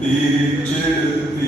തിരിച്ചെടുത്തിടുമ്പോൾ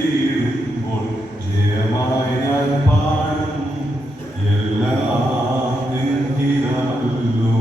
ജയമായി ഞാൻ പാടും. എല്ലാം നിന്ദിരമല്ലോ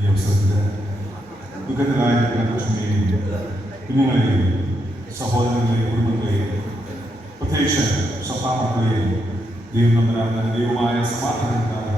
ഈ അവസരത്തിൽ ലക്ഷ്മിയെയും കുഞ്ഞുങ്ങളെയും സഹോദരങ്ങളെയും കുടുംബങ്ങളെയും പ്രത്യേകിച്ച് സഭാമക്കളെയും ദൈവം നമ്പരാകുന്ന ദൈവമായ സമാധാനത്താൽ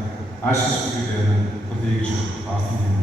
ആശ്വസിപ്പിക്കട്ടെ എന്ന് പ്രത്യേകിച്ച് പ്രാർത്ഥിക്കുന്നു.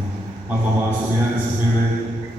മർത്തോമാ സുബിയാന സഭയുടെ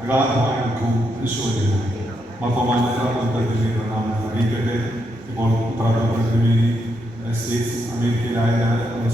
അഗാധമായ ദുഃഖവും അനുശോചനവും മർത്തോമാ നേതൃത്വത്തിൽ നാം അറിയിക്കട്ടെ ഇപ്പോൾ ഉത്തരവാദിത്തത്തിന് സ്റ്റേറ്റ്സ് അമേരിക്കയിലായ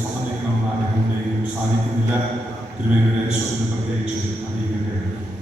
സംബന്ധിക്കണമെന്ന് ആഗ്രഹമുണ്ടെങ്കിലും സാധിക്കുന്നില്ല തിരുവേദിയുടെ അനുശോചനം പ്രത്യേകിച്ച് അറിയിക്കട്ടെ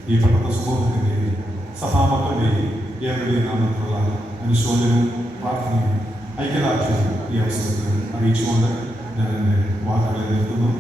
ഈ പട്ടത്ത സമൂഹത്തിന്റെയും സഭാമക്കളുടെയും ഏവരുടെയും നാമത്തിലുള്ള അനുശോചനവും പ്രാർത്ഥനയും ഐക്യദാർഢ്യവും ഈ അവസരത്തിൽ അറിയിച്ചുകൊണ്ട് ഞാൻ എന്റെ വാക്കുകളെ നിർത്തുന്നു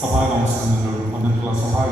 സഭാ കൗൺസിലങ്ങൾ വന്നിട്ടുള്ള സഭാ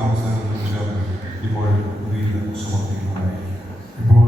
ചേർന്ന് ഇപ്പോൾ വീട് സമർപ്പിക്കുന്നതായിരിക്കും ഇപ്പോൾ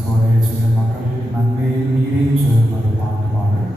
കോളേജിന്റെ മക്കൾ നന്മയും നീതിയും ചേർന്ന ഒരു പാട്ട് പാടും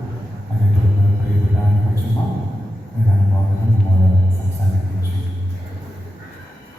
അതിനെ തുടർന്ന് പ്രിയപ്പെട്ട കൊച്ചുമ്മ ഏതാനും വാക്കുകൾ നമ്മോട് സംസാരിക്കുകയും ചെയ്യും.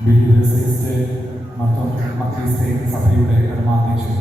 ബില്ല് മൊത്തം മധ്യസ്ഥ സഭയുടെ പരമാധ്യക്ഷൻ